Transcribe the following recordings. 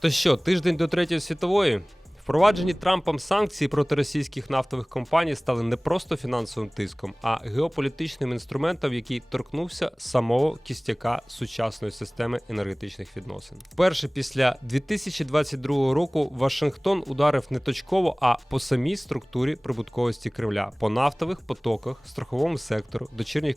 То що, тиждень до третьої світової? Впроваджені Трампом санкції проти російських нафтових компаній стали не просто фінансовим тиском, а геополітичним інструментом, який торкнувся самого кістяка сучасної системи енергетичних відносин. Вперше після 2022 року Вашингтон ударив не точково, а по самій структурі прибутковості Кремля, по нафтових потоках, страховому сектору, дочірніх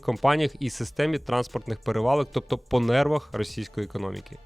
компаніях і системі транспортних перевалок, тобто по нервах російської економіки.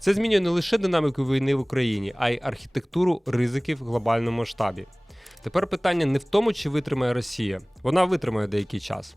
Це змінює не лише динаміку війни в Україні, а й архітектуру ризиків в глобальному масштабі. Тепер питання не в тому, чи витримає Росія, вона витримає деякий час,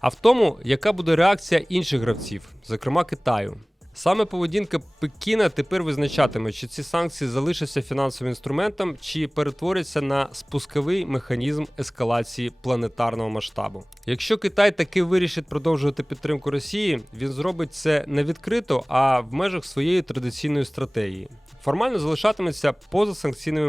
а в тому, яка буде реакція інших гравців, зокрема Китаю. Саме поведінка Пекіна тепер визначатиме, чи ці санкції залишаться фінансовим інструментом, чи перетворяться на спусковий механізм ескалації планетарного масштабу. Якщо Китай таки вирішить продовжувати підтримку Росії, він зробить це не відкрито, а в межах своєї традиційної стратегії. Формально залишатиметься поза санкційними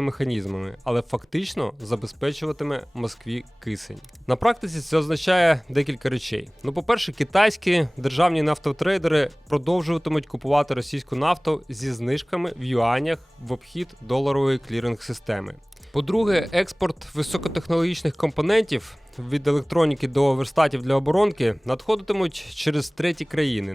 механізмами, але фактично забезпечуватиме Москві кисень. На практиці це означає декілька речей. Ну, по-перше, китайські державні нафтотрейдери продовжуватимуть купувати російську нафту зі знижками в юанях в обхід доларової кліринг-системи. По-друге, експорт високотехнологічних компонентів від електроніки до верстатів для оборонки надходитимуть через треті країни,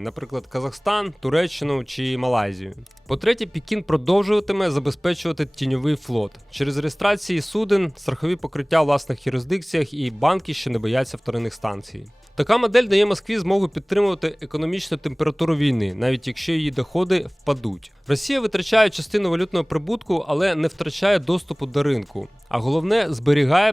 наприклад, Казахстан, Туреччину чи Малайзію. По-третє, Пекін продовжуватиме забезпечувати тіньовий флот через реєстрації суден, страхові покриття в власних юрисдикціях і банки, що не бояться вторинних станцій. Така модель дає Москві змогу підтримувати економічну температуру війни, навіть якщо її доходи впадуть. Росія витрачає частину валютного прибутку, але не втрачає доступу до ринку. А головне зберігає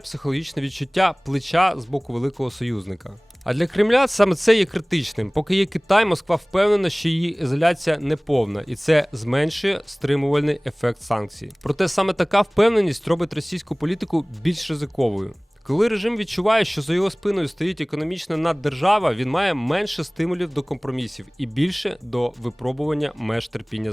психологічне відчуття плеча з боку великого союзника. А для Кремля саме це є критичним. Поки є Китай, Москва впевнена, що її ізоляція не повна, і це зменшує стримувальний ефект санкцій. Проте саме така впевненість робить російську політику більш ризиковою. Коли режим відчуває, що за його спиною стоїть економічна наддержава, він має менше стимулів до компромісів і більше до випробування меж терпіння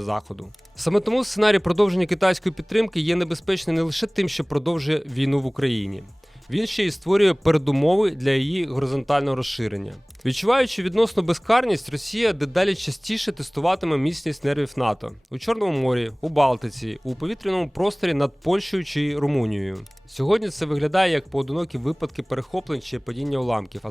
заходу. Саме тому сценарій продовження китайської підтримки є небезпечним не лише тим, що продовжує війну в Україні. Він ще й створює передумови для її горизонтального розширення. Відчуваючи відносну безкарність, Росія дедалі частіше тестуватиме міцність нервів НАТО у Чорному морі, у Балтиці, у повітряному просторі над Польщею чи Румунією. Сьогодні це виглядає як поодинокі випадки перехоплень чи падіння уламків, а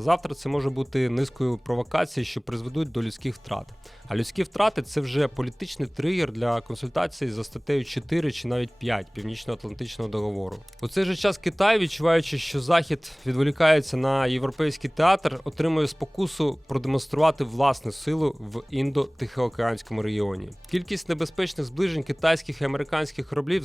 завтра це може бути низкою провокацій, що призведуть до людських втрат. А людські втрати це вже політичний тригер для консультацій за статтею 4 чи навіть 5 Північно-Атлантичного договору. У цей же час Китай, відчуваючи, що Захід відволікається на європейський театр, отримує спокусу продемонструвати власну силу в індо-тихоокеанському регіоні. Кількість небезпечних зближень китайських і американських кораблів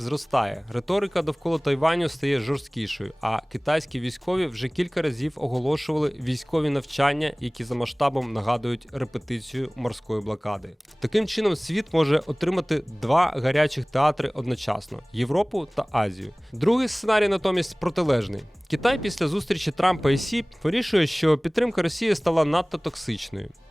зростає. Риторика довкола Тайваню стає жорсткішою, а китайські військові вже кілька разів оголошували військові навчання, які за масштабом нагадують репетицію морської блокади. Таким чином, світ може отримати два гарячих театри одночасно Європу та Азію. Другий сценарій натомість протилежний. Китай після зустрічі Трампа і Сі вирішує, що підтримка Росії стала надто токсичною.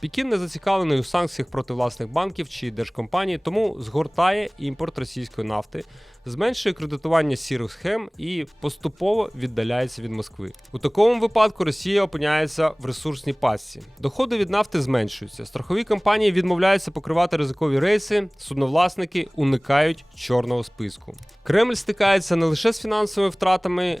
Пекін не зацікавлений у санкціях проти власних банків чи держкомпаній, тому згортає імпорт російської нафти, зменшує кредитування сірих схем і поступово віддаляється від Москви. У такому випадку Росія опиняється в ресурсній пастці. Доходи від нафти зменшуються. Страхові компанії відмовляються покривати ризикові рейси, судновласники уникають чорного списку. Кремль стикається не лише з фінансовими втратами,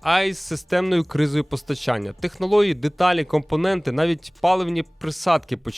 а й з системною кризою постачання. Технології, деталі, компоненти, навіть паливні присадки починають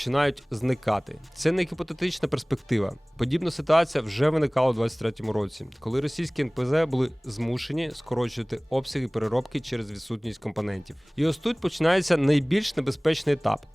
зникати. Це не гіпотетична перспектива. Подібна ситуація вже виникала у 2023 році, коли російські НПЗ були змушені скорочувати обсяги переробки через відсутність компонентів. І ось тут починається найбільш небезпечний етап.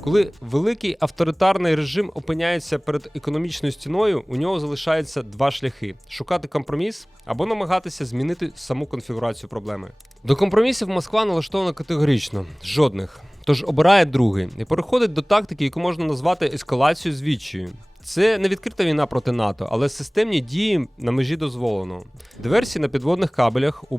Коли великий авторитарний режим опиняється перед економічною стіною, у нього залишається два шляхи: шукати компроміс або намагатися змінити саму конфігурацію проблеми. До компромісів Москва налаштована категорично, жодних. Тож обирає другий і переходить до тактики, яку можна назвати ескалацією звідчою. Це не відкрита війна проти НАТО, але системні дії на межі дозволеного. Диверсії на підводних кабелях у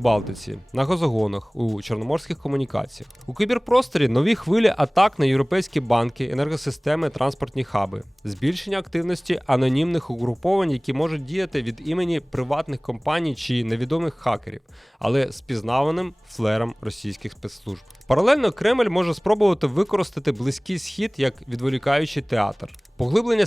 Балтиці, на газогонах, у чорноморських комунікаціях. У кіберпросторі нові хвилі атак на європейські банки, енергосистеми, транспортні хаби, збільшення активності анонімних угруповань, які можуть діяти від імені приватних компаній чи невідомих хакерів, але з пізнаваним флером російських спецслужб. Паралельно Кремль може спробувати використати близький схід як відволікаючий театр. Поглиблення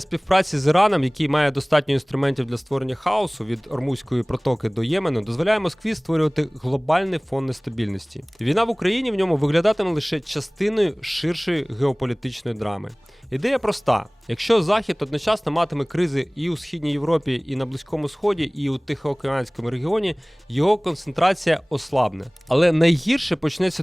співпраці з Іраном, який має достатньо інструментів для створення хаосу від Ормузької протоки до Ємену, дозволяє Москві створювати глобальний фон нестабільності. Війна в Україні в ньому виглядатиме лише частиною ширшої геополітичної драми. Ідея проста: якщо Захід одночасно матиме кризи і у східній Європі, і на Близькому Сході, і у Тихоокеанському регіоні, його концентрація ослабне. Але найгірше почнеться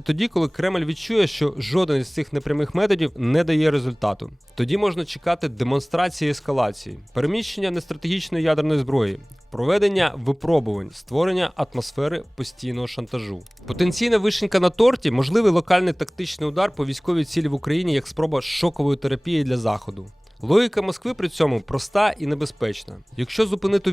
тоді, коли Кремль відчує, що жоден із цих непрямих методів не дає результату. Тоді можна чекати демонстрації ескалації, переміщення нестратегічної ядерної зброї. Проведення випробувань, створення атмосфери постійного шантажу. Потенційна вишенька на торті можливий локальний тактичний удар по військовій цілі в Україні як спроба шокової терапії для заходу. Логіка Москви при цьому проста і небезпечна. Якщо зупинити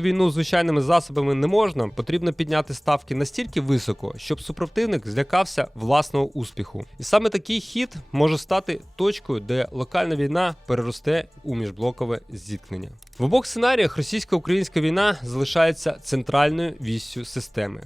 війну звичайними засобами не можна, потрібно підняти ставки настільки високо, щоб супротивник злякався власного успіху. І саме такий хід може стати точкою, де локальна війна переросте у міжблокове зіткнення. В обох сценаріях російсько-українська війна залишається центральною віссю системи.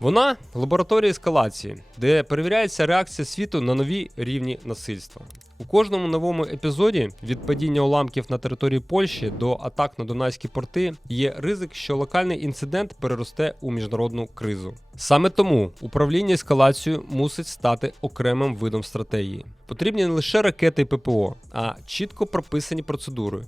Вона лабораторія ескалації, де перевіряється реакція світу на нові рівні насильства. У кожному новому епізоді від падіння уламків на території Польщі до атак на дунайські порти є ризик, що локальний інцидент переросте у міжнародну кризу. Саме тому управління ескалацією мусить стати окремим видом стратегії. Потрібні не лише ракети і ППО, а чітко прописані процедури,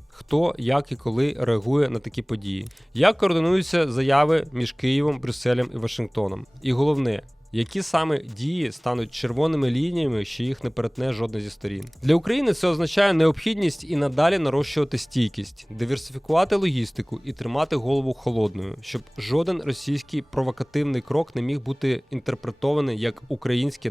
хто, як і коли реагує на такі події, як координуються заяви між Києвом, Брюсселем і Вашингтоном. І головне, які саме дії стануть червоними лініями, що їх не перетне жодна зі сторін. Для України це означає необхідність і надалі нарощувати стійкість, диверсифікувати логістику і тримати голову холодною, щоб жоден російський провокативний крок не міг бути інтерпретований як український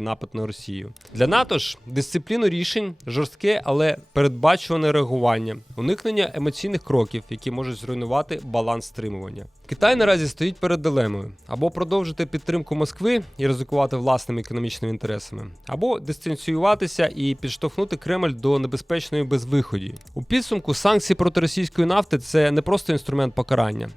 напад на Росію. Для НАТО ж дисципліну рішень жорстке, але передбачуване реагування, уникнення емоційних кроків, які можуть зруйнувати баланс стримування. Китай наразі стоїть перед дилемою або продовжити підтримку Москви і ризикувати власними економічними інтересами, або дистанціюватися і підштовхнути Кремль до небезпечної безвиході. У підсумку санкції проти російської нафти це не просто інструмент покарання,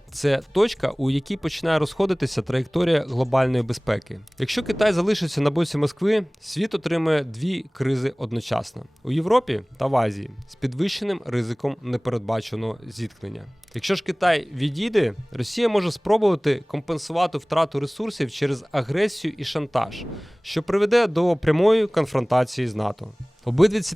це точка, у якій починає розходитися траєкторія глобальної безпеки. Якщо Китай залишиться на боці Москви, світ отримає дві кризи одночасно у Європі та в Азії з підвищеним ризиком непередбаченого зіткнення. Якщо ж Китай відійде, Росія може спробувати компенсувати втрату ресурсів через агресію і шантаж, що приведе до прямої конфронтації з НАТО. Обидві ці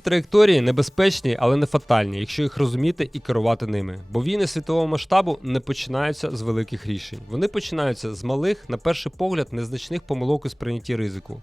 траєкторії небезпечні, але не фатальні, якщо їх розуміти і керувати ними. Бо війни світового масштабу не починаються з великих рішень. Вони починаються з малих, на перший погляд, незначних помилок у сприйнятті ризику.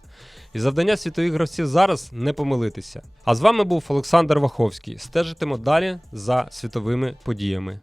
І завдання світових гравців зараз не помилитися. А з вами був Олександр Ваховський. Стежитимо далі за світовими подіями.